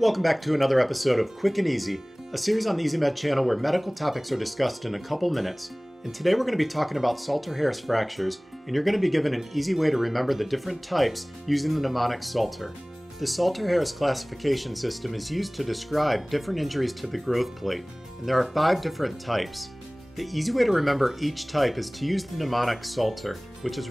Welcome back to another episode of Quick and Easy, a series on the EZmed channel where medical topics are discussed in a couple minutes. And today we're going to be talking about Salter-Harris fractures, and you're going to be given an easy way to remember the different types using the mnemonic Salter. The Salter-Harris classification system is used to describe different injuries to the growth plate, and there are five different types. The easy way to remember each type is to use the mnemonic Salter, which is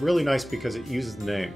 really nice because it uses the name.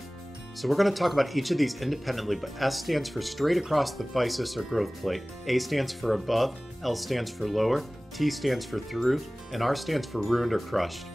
So we're going to talk about each of these independently, but S stands for straight across the physis or growth plate, A stands for above, L stands for lower, T stands for through, and R stands for ruined or crushed.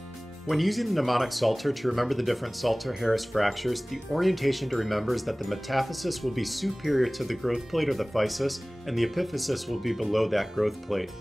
When using the mnemonic Salter to remember the different Salter-Harris fractures, the orientation to remember is that the metaphysis will be superior to the growth plate or the physis, and the epiphysis will be below that growth plate.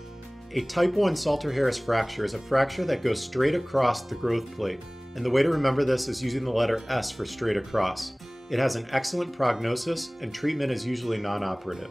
A type 1 Salter-Harris fracture is a fracture that goes straight across the growth plate, and the way to remember this is using the letter S for straight across. It has an excellent prognosis, and treatment is usually non-operative.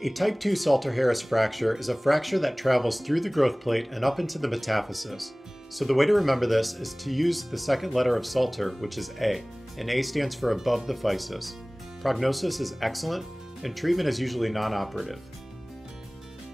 A type 2 Salter-Harris fracture is a fracture that travels through the growth plate and up into the metaphysis. So the way to remember this is to use the second letter of Salter, which is A, and A stands for above the physis. Prognosis is excellent, and treatment is usually non-operative.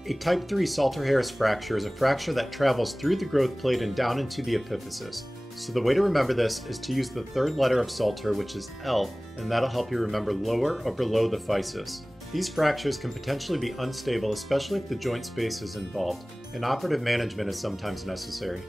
A type 3 Salter-Harris fracture is a fracture that travels through the growth plate and down into the epiphysis. So the way to remember this is to use the third letter of Salter, which is L, and that'll help you remember lower or below the physis. These fractures can potentially be unstable, especially if the joint space is involved, and operative management is sometimes necessary.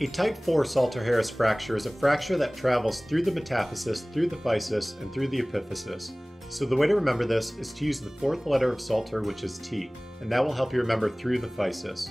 A type 4 Salter-Harris fracture is a fracture that travels through the metaphysis, through the physis, and through the epiphysis. So the way to remember this is to use the fourth letter of Salter, which is T, and that will help you remember through the physis.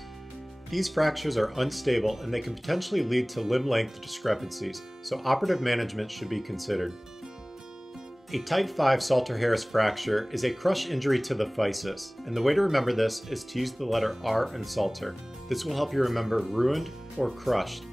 These fractures are unstable and they can potentially lead to limb length discrepancies, so operative management should be considered. A type 5 Salter-Harris fracture is a crush injury to the physis, and the way to remember this is to use the letter R in Salter. This will help you remember ruined or crushed,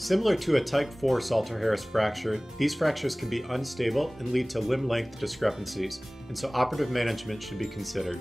Similar to a type 4 Salter-Harris fracture, these fractures can be unstable and lead to limb length discrepancies, and so operative management should be considered.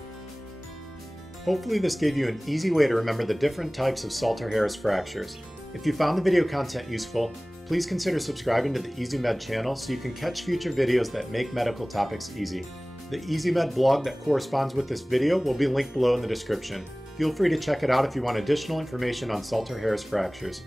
Hopefully this gave you an easy way to remember the different types of Salter-Harris fractures. If you found the video content useful, please consider subscribing to the EZmed channel so you can catch future videos that make medical topics easy. The EZmed blog that corresponds with this video will be linked below in the description. Feel free to check it out if you want additional information on Salter-Harris fractures.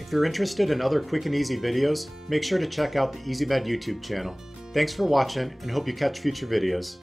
If you're interested in other quick and easy videos, make sure to check out the EZmed YouTube channel. Thanks for watching and hope you catch future videos.